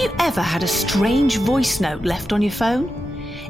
you ever had a strange voice note left on your phone?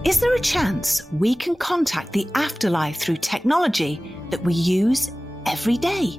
Is there a chance we can contact the afterlife through technology that we use every day?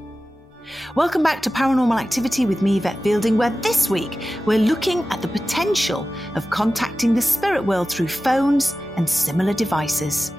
Welcome back to Paranormal Activity with me, Yvette Fielding, where this week we're looking at the potential of contacting the spirit world through phones and similar devices.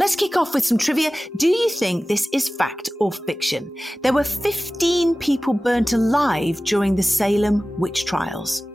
Let's kick off with some trivia. Do you think this is fact or fiction? There were 15 people burnt alive during the Salem witch trials.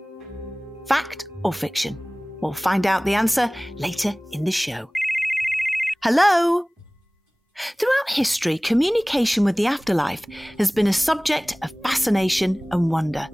Fact or fiction? We'll find out the answer later in the show. Hello? Throughout history, communication with the afterlife has been a subject of fascination and wonder.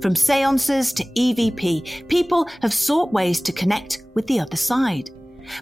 From seances to EVP, people have sought ways to connect with the other side.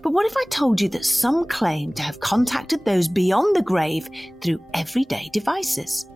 But what if I told you that some claim to have contacted those beyond the grave through everyday devices?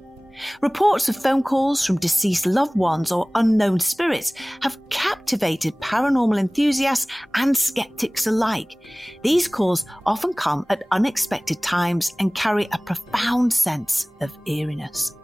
Reports of phone calls from deceased loved ones or unknown spirits have captivated paranormal enthusiasts and skeptics alike. These calls often come at unexpected times and carry a profound sense of eeriness.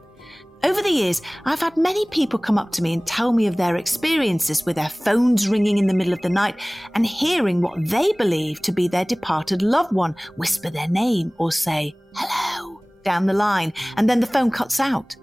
Over the years, I've had many people come up to me and tell me of their experiences with their phones ringing in the middle of the night and hearing what they believe to be their departed loved one whisper their name or say, hello down the line, and then the phone cuts out.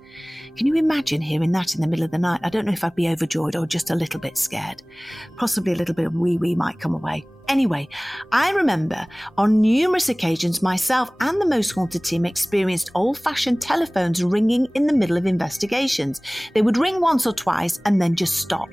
Can you imagine hearing that in the middle of the night? I don't know if I'd be overjoyed or just a little bit scared. Possibly a little bit of wee wee might come away. Anyway, I remember on numerous occasions myself and the Most Haunted team experienced old fashioned telephones ringing in the middle of investigations. They would ring once or twice and then just stop.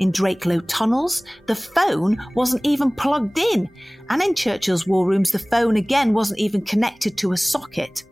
In Drakelow tunnels, the phone wasn't even plugged in. And in Churchill's war rooms, the phone again wasn't even connected to a socket.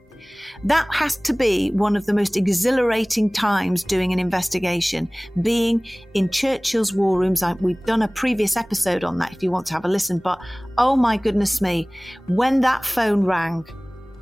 That has to be one of the most exhilarating times doing an investigation, being in Churchill's war rooms. We've done a previous episode on that if you want to have a listen, but oh my goodness me, when that phone rang,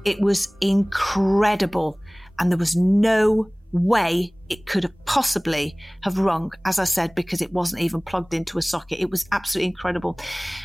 it was incredible. And there was no way it could have possibly have rung, as I said, because it wasn't even plugged into a socket. It was absolutely incredible.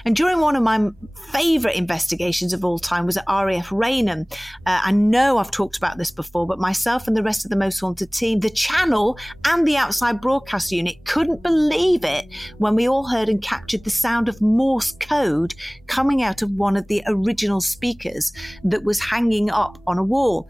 And during one of my favourite investigations of all time was at RAF Raynham. Uh, I know I've talked about this before, but myself and the rest of the Most Haunted team, the channel and the outside broadcast unit couldn't believe it when we all heard and captured the sound of Morse code coming out of one of the original speakers that was hanging up on a wall.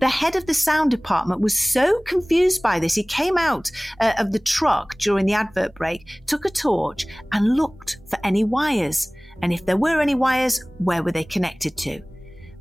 The head of the sound department was so confused by this. He came out uh, of the truck during the advert break, took a torch, and looked for any wires. And if there were any wires, where were they connected to?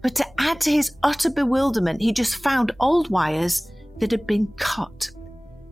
But to add to his utter bewilderment, he just found old wires that had been cut.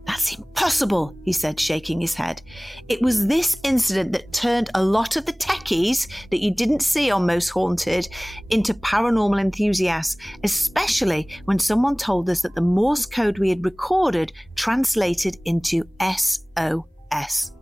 That's impossible, he said, shaking his head. It was this incident that turned a lot of the techies that you didn't see on Most Haunted into paranormal enthusiasts, especially when someone told us that the Morse code we had recorded translated into SOS.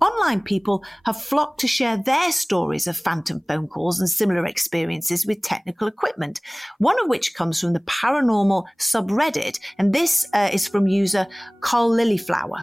Online people have flocked to share their stories of phantom phone calls and similar experiences with technical equipment, one of which comes from the paranormal subreddit, and this uh, is from user Col Lilyflower.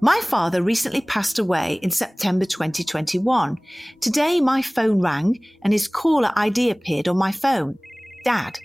My father recently passed away in September 2021. Today, my phone rang and his caller ID appeared on my phone. Dad.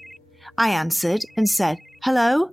I answered and said, Hello?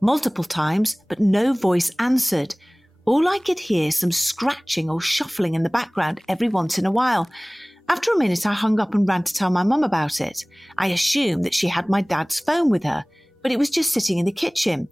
Multiple times, but no voice answered all I could hear some scratching or shuffling in the background every once in a while. After a minute, I hung up and ran to tell my mum about it. I assumed that she had my dad's phone with her, but it was just sitting in the kitchen.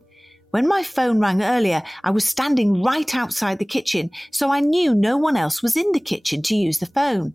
When my phone rang earlier, I was standing right outside the kitchen, so I knew no one else was in the kitchen to use the phone.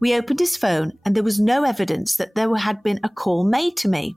We opened his phone and there was no evidence that there had been a call made to me.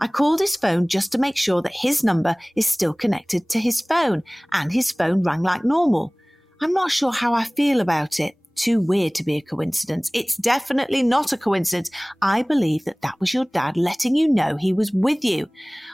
I called his phone just to make sure that his number is still connected to his phone and his phone rang like normal. I'm not sure how I feel about it. Too weird to be a coincidence. It's definitely not a coincidence. I believe that that was your dad letting you know he was with you.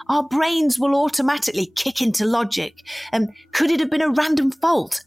Our brains will automatically kick into logic. Um, could it have been a random fault?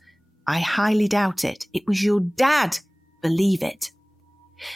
I highly doubt it. It was your dad. Believe it.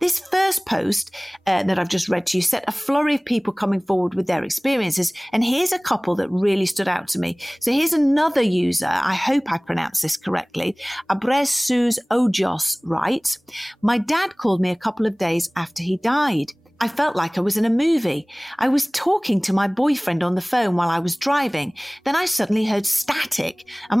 This first post uh, that I've just read to you set a flurry of people coming forward with their experiences. And here's a couple that really stood out to me. So here's another user. I hope I pronounced this correctly. Abresus Ojos writes, My dad called me a couple of days after he died. I felt like I was in a movie. I was talking to my boyfriend on the phone while I was driving. Then I suddenly heard static and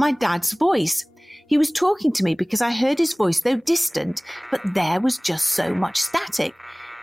my dad's voice. He was talking to me because I heard his voice, though distant, but there was just so much static.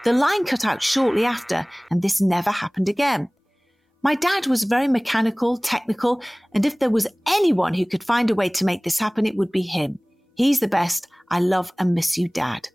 The line cut out shortly after, and this never happened again. My dad was very mechanical, technical, and if there was anyone who could find a way to make this happen, it would be him. He's the best. I love and miss you, Dad.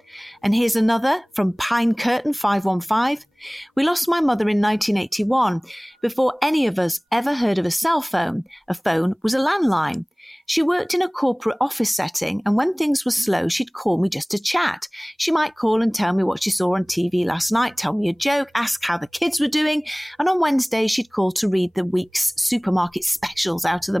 And here's another from Pine Curtain 515. We lost my mother in 1981. Before any of us ever heard of a cell phone, a phone was a landline. She worked in a corporate office setting, and when things were slow, she'd call me just to chat. She might call and tell me what she saw on TV last night, tell me a joke, ask how the kids were doing, and on Wednesday, she'd call to read the week's supermarket specials out of the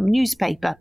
newspaper.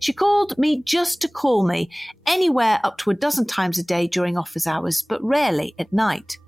She called me just to call me anywhere up to a dozen times a day during office hours, but rarely at night.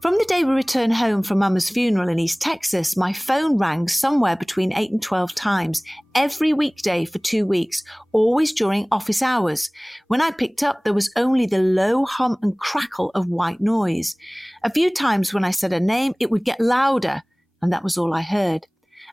From the day we returned home from Mama's funeral in East Texas, my phone rang somewhere between 8 and 12 times every weekday for two weeks, always during office hours. When I picked up, there was only the low hum and crackle of white noise. A few times when I said a name, it would get louder, and that was all I heard.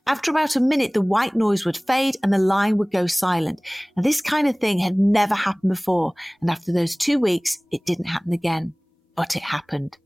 After about a minute, the white noise would fade and the line would go silent. Now, this kind of thing had never happened before, and after those two weeks, it didn't happen again. But it happened.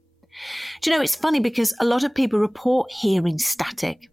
Do you know, it's funny because a lot of people report hearing static.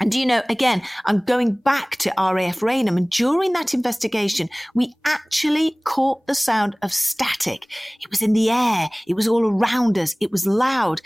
And do you know, again, I'm going back to RAF Raynham and during that investigation, we actually caught the sound of static. It was in the air. It was all around us. It was loud.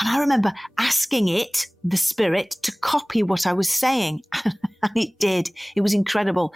And I remember asking it, the spirit, to copy what I was saying. and it did. It was incredible.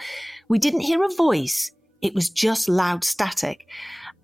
We didn't hear a voice. It was just loud static.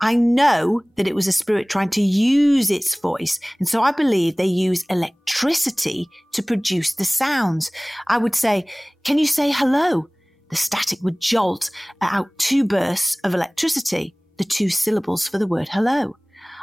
I know that it was a spirit trying to use its voice. And so I believe they use electricity to produce the sounds. I would say, can you say hello? The static would jolt out two bursts of electricity, the two syllables for the word hello.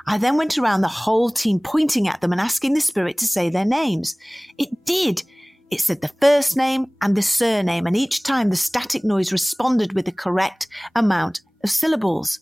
I then went around the whole team pointing at them and asking the spirit to say their names. It did. It said the first name and the surname, and each time the static noise responded with the correct amount of syllables.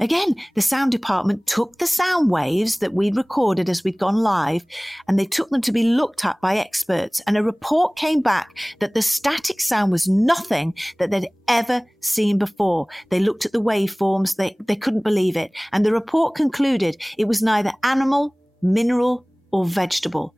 Again, the sound department took the sound waves that we'd recorded as we'd gone live and they took them to be looked at by experts. And a report came back that the static sound was nothing that they'd ever seen before. They looked at the waveforms. They, they couldn't believe it. And the report concluded it was neither animal, mineral, or vegetable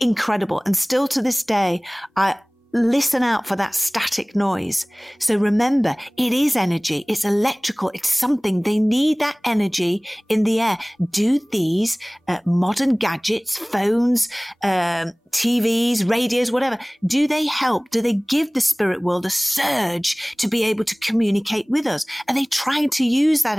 incredible. And still to this day, I, listen out for that static noise. So remember, it is energy. It's electrical. It's something. They need that energy in the air. Do these uh, modern gadgets, phones, um, TVs, radios, whatever, do they help? Do they give the spirit world a surge to be able to communicate with us? Are they trying to use that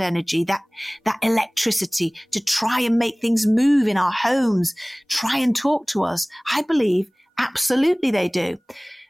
energy, that, that electricity to try and make things move in our homes, try and talk to us? I believe absolutely they do.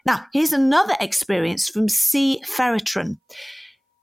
Now, here's another experience from C. Ferritron.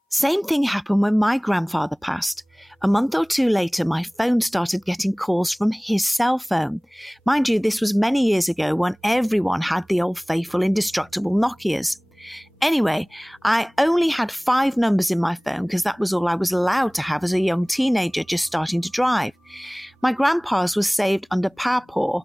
Same thing happened when my grandfather passed. A month or two later, my phone started getting calls from his cell phone. Mind you, this was many years ago when everyone had the old faithful indestructible Nokias. Anyway, I only had five numbers in my phone because that was all I was allowed to have as a young teenager just starting to drive. My grandpa's was saved under Papaw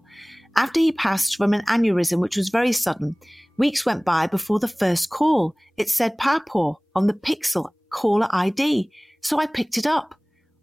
after he passed from an aneurysm, which was very sudden. Weeks went by before the first call. It said Papaw on the Pixel caller ID. So I picked it up.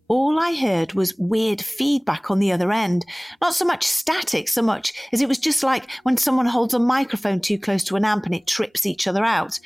All I heard was weird feedback on the other end. Not so much static so much as it was just like when someone holds a microphone too close to an amp and it trips each other out.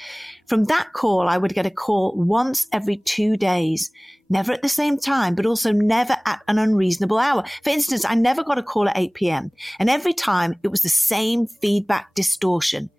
From that call, I would get a call once every two days. Never at the same time, but also never at an unreasonable hour. For instance, I never got a call at 8 p.m. and every time it was the same feedback distortion.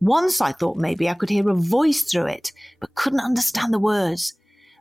Once I thought maybe I could hear a voice through it, but couldn't understand the words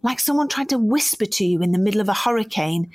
like someone tried to whisper to you in the middle of a hurricane,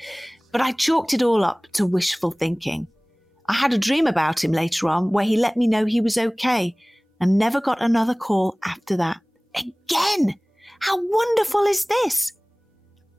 but I chalked it all up to wishful thinking. I had a dream about him later on where he let me know he was okay and never got another call after that. Again! How wonderful is this?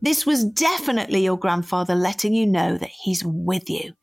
This was definitely your grandfather letting you know that he's with you.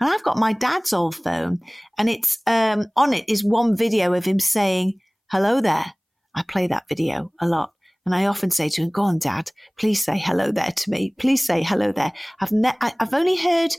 And I've got my dad's old phone and it's, um, on it is one video of him saying, hello there. I play that video a lot. And I often say to him, go on, dad, please say hello there to me. Please say hello there. I've, ne- I- have only heard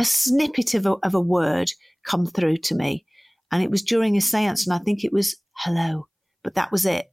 a snippet of a, of a word come through to me. And it was during a seance and I think it was hello, but that was it.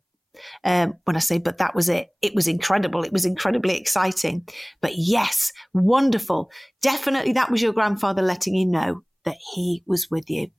Um, when I say, but that was it, it was incredible. It was incredibly exciting. But yes, wonderful. Definitely that was your grandfather letting you know that he was with you.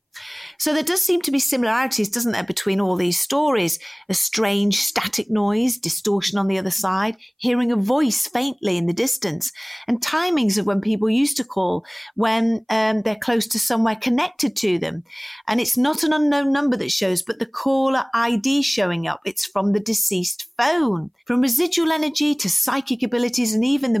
So there does seem to be similarities, doesn't there, between all these stories? A strange static noise, distortion on the other side, hearing a voice faintly in the distance, and timings of when people used to call when um, they're close to somewhere connected to them. And it's not an unknown number that shows, but the caller ID showing up. It's from the deceased phone. From residual energy to psychic abilities and even the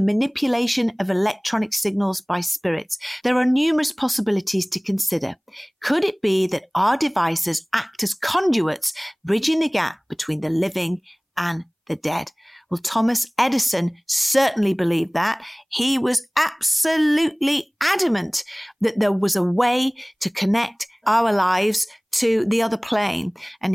manipulation of electronic signals by spirits. There are numerous possibilities to consider. Could it be that our devices act as conduits, bridging the gap between the living and the dead. Well, Thomas Edison certainly believed that. He was absolutely adamant that there was a way to connect our lives to the other plane. And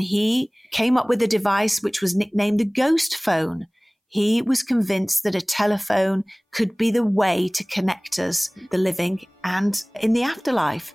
he came up with a device which was nicknamed the ghost phone. He was convinced that a telephone could be the way to connect us, the living and in the afterlife.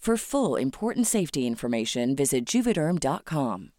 For full important safety information, visit juvederm.com.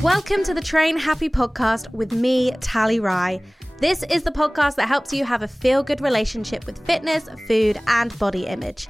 Welcome to the Train Happy podcast with me, Tally Rye. This is the podcast that helps you have a feel good relationship with fitness, food, and body image.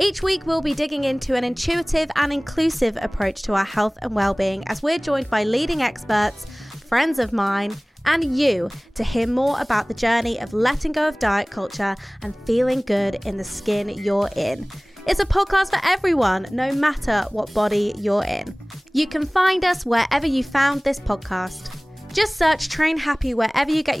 Each week, we'll be digging into an intuitive and inclusive approach to our health and well being as we're joined by leading experts, friends of mine, and you to hear more about the journey of letting go of diet culture and feeling good in the skin you're in. It's a podcast for everyone, no matter what body you're in. You can find us wherever you found this podcast. Just search Train Happy wherever you get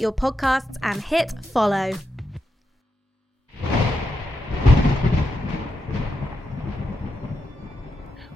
your podcasts and hit follow.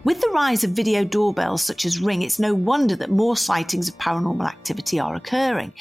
With the rise of video doorbells such as Ring, it's no wonder that more sightings of paranormal activity are occurring.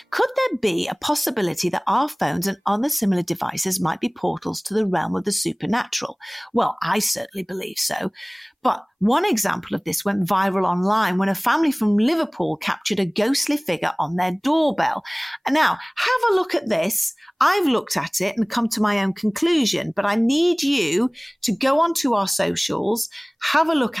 Could there be a possibility that our phones and other similar devices might be portals to the realm of the supernatural? Well, I certainly believe so. But one example of this went viral online when a family from Liverpool captured a ghostly figure on their doorbell. Now, have a look at this. I've looked at it and come to my own conclusion, but I need you to go onto our socials, have a look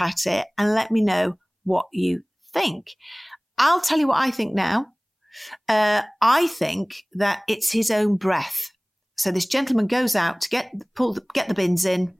at it, and let me know what you think. I'll tell you what I think now. Uh, I think that it's his own breath. So this gentleman goes out to get pull the, get the bins in,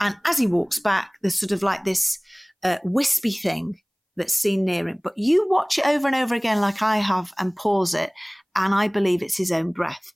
and as he walks back, there's sort of like this uh, wispy thing that's seen near him. But you watch it over and over again, like I have, and pause it. And I believe it's his own breath.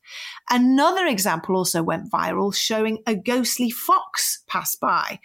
Another example also went viral showing a ghostly fox pass by.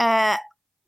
Uh,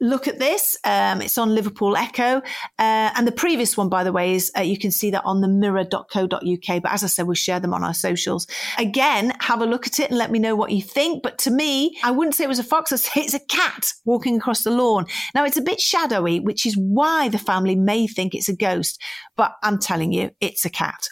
look at this. Um, it's on Liverpool Echo. Uh, and the previous one, by the way, is uh, you can see that on the mirror.co.uk. But as I said, we'll share them on our socials. Again, have a look at it and let me know what you think. But to me, I wouldn't say it was a fox. I'd say it's a cat walking across the lawn. Now, it's a bit shadowy, which is why the family may think it's a ghost. But I'm telling you, it's a cat.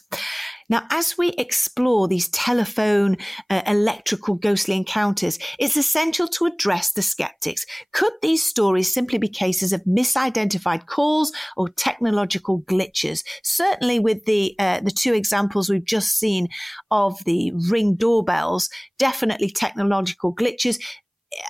Now, as we explore these telephone, uh, electrical, ghostly encounters, it's essential to address the skeptics. Could these stories simply be cases of misidentified calls or technological glitches? Certainly, with the uh, the two examples we've just seen of the ring doorbells, definitely technological glitches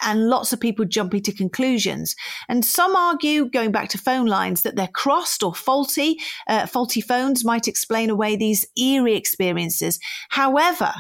and lots of people jumping to conclusions. And some argue, going back to phone lines, that they're crossed or faulty. Uh, faulty phones might explain away these eerie experiences. However,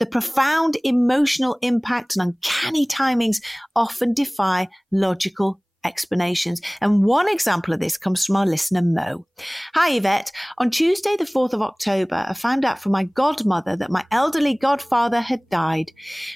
the profound emotional impact and uncanny timings often defy logical explanations. And one example of this comes from our listener, Mo. Hi, Yvette. On Tuesday, the 4th of October, I found out from my godmother that my elderly godfather had died.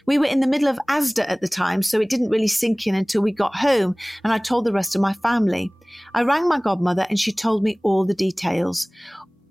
We were in the middle of Asda at the time, so it didn't really sink in until we got home and I told the rest of my family. I rang my godmother and she told me all the details.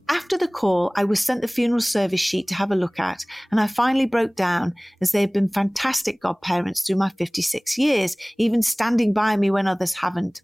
After the call, I was sent the funeral service sheet to have a look at, and I finally broke down as they have been fantastic godparents through my 56 years, even standing by me when others haven't.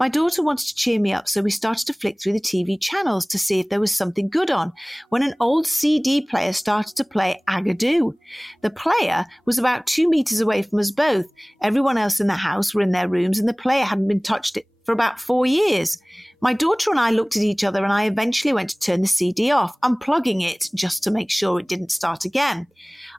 My daughter wanted to cheer me up, so we started to flick through the TV channels to see if there was something good on, when an old CD player started to play Agadoo. The player was about two meters away from us both. Everyone else in the house were in their rooms, and the player hadn't been touched for about four years. My daughter and I looked at each other and I eventually went to turn the CD off, unplugging it just to make sure it didn't start again.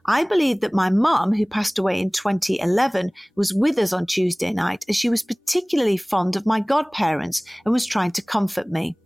I believe that my mum, who passed away in 2011, was with us on Tuesday night as she was particularly fond of my godparents and was trying to comfort me.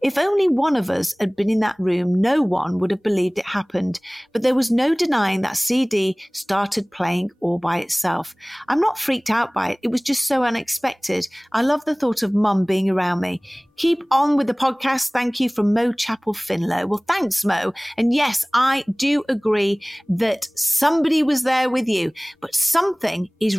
If only one of us had been in that room, no one would have believed it happened, but there was no denying that CD started playing all by itself. I'm not freaked out by it. It was just so unexpected. I love the thought of mum being around me. Keep on with the podcast. Thank you from Mo Chapel Finlow. Well, thanks, Mo. And yes, I do agree that somebody was there with you, but something is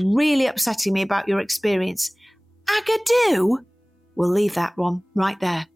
really upsetting me about your experience. Agadoo? We'll leave that one right there.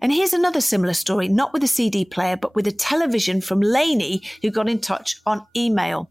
And here's another similar story, not with a CD player, but with a television from Lainey, who got in touch on email.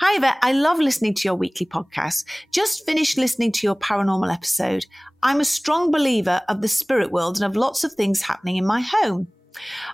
Hi, Yvette. I love listening to your weekly podcast. Just finished listening to your paranormal episode. I'm a strong believer of the spirit world and of lots of things happening in my home.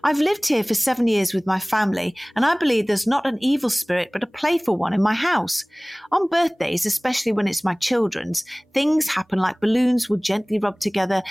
I've lived here for seven years with my family, and I believe there's not an evil spirit but a playful one in my house. On birthdays, especially when it's my children's, things happen like balloons will gently rub together,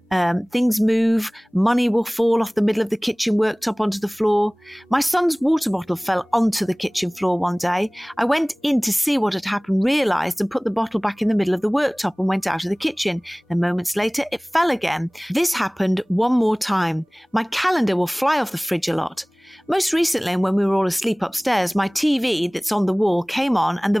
um, things move, money will fall off the middle of the kitchen worktop onto the floor. My son's water bottle fell onto the kitchen floor one day. I went in to see what had happened, realised, and put the bottle back in the middle of the worktop and went out of the kitchen. Then moments later, it fell again. This happened one more time. My calendar will fly off the fridge a lot. Most recently, when we were all asleep upstairs, my TV that's on the wall came on and the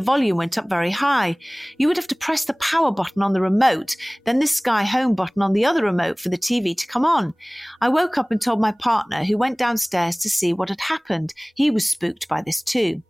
volume went up very high. You would have to press the power button on the remote, then the Sky Home button on the other remote for the TV to come on. I woke up and told my partner, who went downstairs to see what had happened. He was spooked by this too.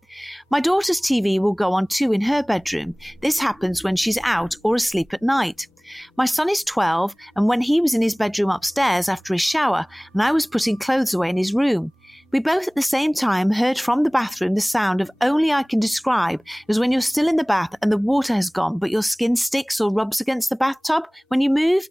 My daughter's TV will go on too in her bedroom. This happens when she's out or asleep at night. My son is 12, and when he was in his bedroom upstairs after his shower, and I was putting clothes away in his room, we both at the same time heard from the bathroom the sound of only I can describe as when you're still in the bath and the water has gone, but your skin sticks or rubs against the bathtub when you move.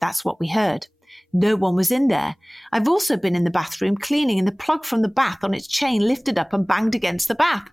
That's what we heard. No one was in there. I've also been in the bathroom cleaning and the plug from the bath on its chain lifted up and banged against the bath.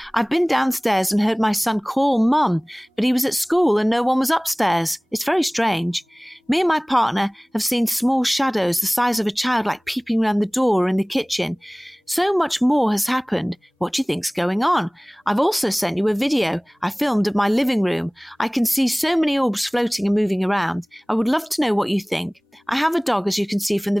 I've been downstairs and heard my son call mum, but he was at school and no one was upstairs. It's very strange. Me and my partner have seen small shadows the size of a child like peeping round the door or in the kitchen. So much more has happened. What do you think's going on? I've also sent you a video I filmed of my living room. I can see so many orbs floating and moving around. I would love to know what you think. I have a dog, as you can see from the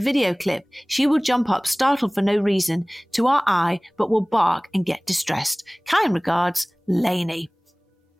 video clip. She will jump up, startled for no reason, to our eye, but will bark and get distressed. Kind regards, Lainey.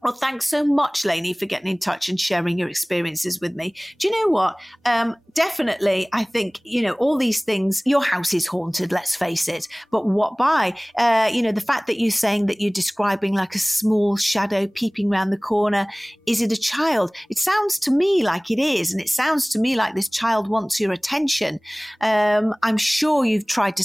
Well, thanks so much, Lainey, for getting in touch and sharing your experiences with me. Do you know what? Um, definitely, I think, you know, all these things, your house is haunted, let's face it. But what by? Uh, you know, the fact that you're saying that you're describing like a small shadow peeping around the corner, is it a child? It sounds to me like it is. And it sounds to me like this child wants your attention. Um, I'm sure you've tried to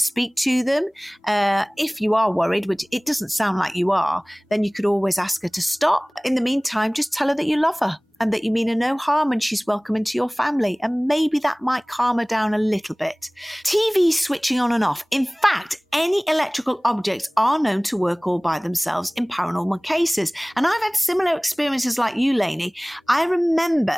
speak to them. Uh, if you are worried, which it doesn't sound like you are, then you could always ask her to stop in the meantime, just tell her that you love her and that you mean her no harm and she's welcome into your family. And maybe that might calm her down a little bit. TV switching on and off. In fact, any electrical objects are known to work all by themselves in paranormal cases. And I've had similar experiences like you, Lainey. I remember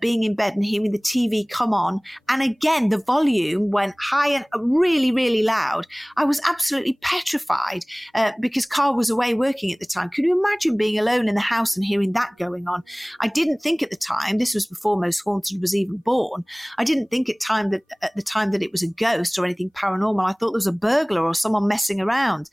being in bed and hearing the TV come on. And again, the volume went high and really, really loud. I was absolutely petrified uh, because Carl was away working at the time. Can you imagine being alone in the house and hearing that going on? I didn't think at the time, this was before Most Haunted was even born. I didn't think at time that at the time that it was a ghost or anything paranormal. I thought there was a burglar or someone messing around.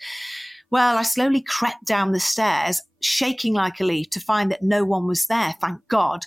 Well, I slowly crept down the stairs, shaking like a leaf to find that no one was there, thank God.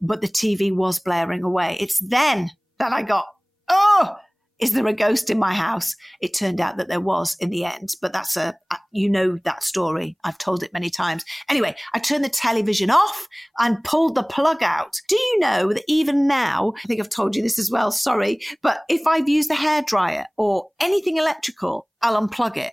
But the TV was blaring away. It's then that I got, oh, is there a ghost in my house? It turned out that there was in the end, but that's a, you know that story. I've told it many times. Anyway, I turned the television off and pulled the plug out. Do you know that even now, I think I've told you this as well, sorry, but if I've used the hairdryer or anything electrical, I'll unplug it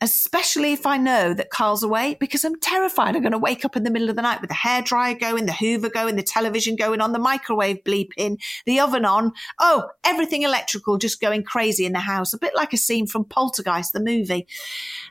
especially if I know that Carl's away, because I'm terrified I'm going to wake up in the middle of the night with the hairdryer going, the Hoover going, the television going on, the microwave bleeping, the oven on. Oh, everything electrical just going crazy in the house, a bit like a scene from Poltergeist, the movie.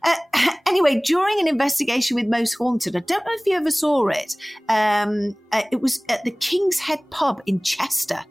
Uh, anyway, during an investigation with Most Haunted, I don't know if you ever saw it. Um, uh, it was at the King's Head pub in Chester,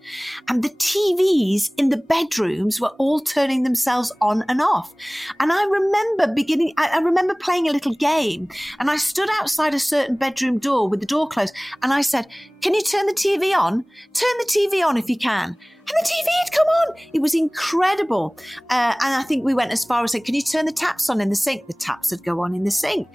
and the TVs in the bedrooms were all turning themselves on and off. And I remember beginning, I, I remember playing a little game, and I stood outside a certain bedroom door with the door closed, and I said, "Can you turn the TV on? Turn the TV on if you can." and the TV had come on. It was incredible. Uh, and I think we went as far as saying, Can you turn the taps on in the sink? The taps would go on in the sink.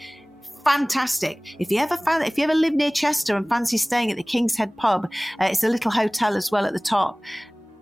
Fantastic. If you ever found, if you ever live near Chester and fancy staying at the King's Head pub, uh, it's a little hotel as well at the top.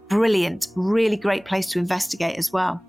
Brilliant. Really great place to investigate as well.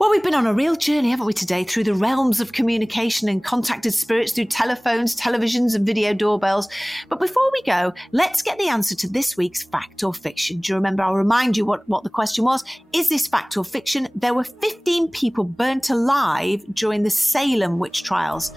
Well, we've been on a real journey, haven't we, today, through the realms of communication and contacted spirits through telephones, televisions, and video doorbells. But before we go, let's get the answer to this week's fact or fiction. Do you remember? I'll remind you what, what the question was. Is this fact or fiction? There were 15 people burnt alive during the Salem witch trials.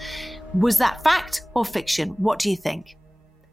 Was that fact or fiction? What do you think?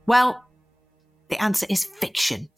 Well, the answer is fiction.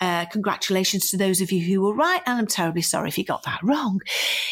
Uh, congratulations to those of you who were right, and I'm terribly sorry if you got that wrong.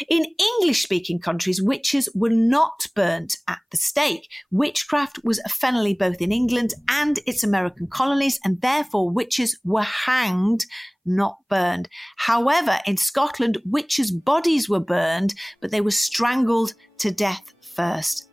In English speaking countries, witches were not burnt at the stake. Witchcraft was a felony both in England and its American colonies, and therefore witches were hanged, not burned. However, in Scotland, witches' bodies were burned, but they were strangled to death first.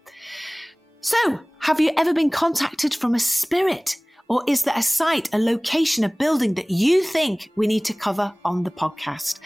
So, have you ever been contacted from a spirit? Or is there a site, a location, a building that you think we need to cover on the podcast?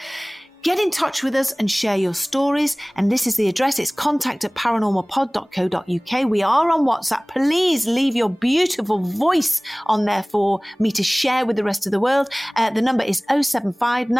Get in touch with us and share your stories. And this is the address. It's contact at paranormalpod.co.uk. We are on WhatsApp. Please leave your beautiful voice on there for me to share with the rest of the world. Uh, the number is 075 We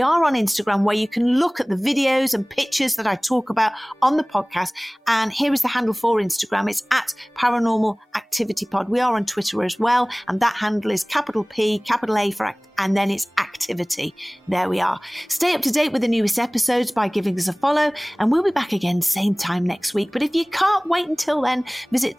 are on Instagram where you can look at the videos and pictures that I talk about on the podcast. And here is the handle for Instagram. It's at paranormal activity pod. We are on Twitter as well. And that handle is capital P, capital A for act, and then it's activity. There we are. Stay up to date with the newest episodes by giving us a follow, and we'll be back again same time next week. But if you can't wait until then, visit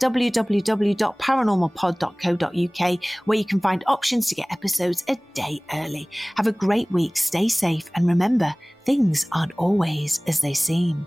www.paranormalpod.co.uk where you can find options to get episodes a day early. Have a great week, stay safe, and remember, things aren't always as they seem.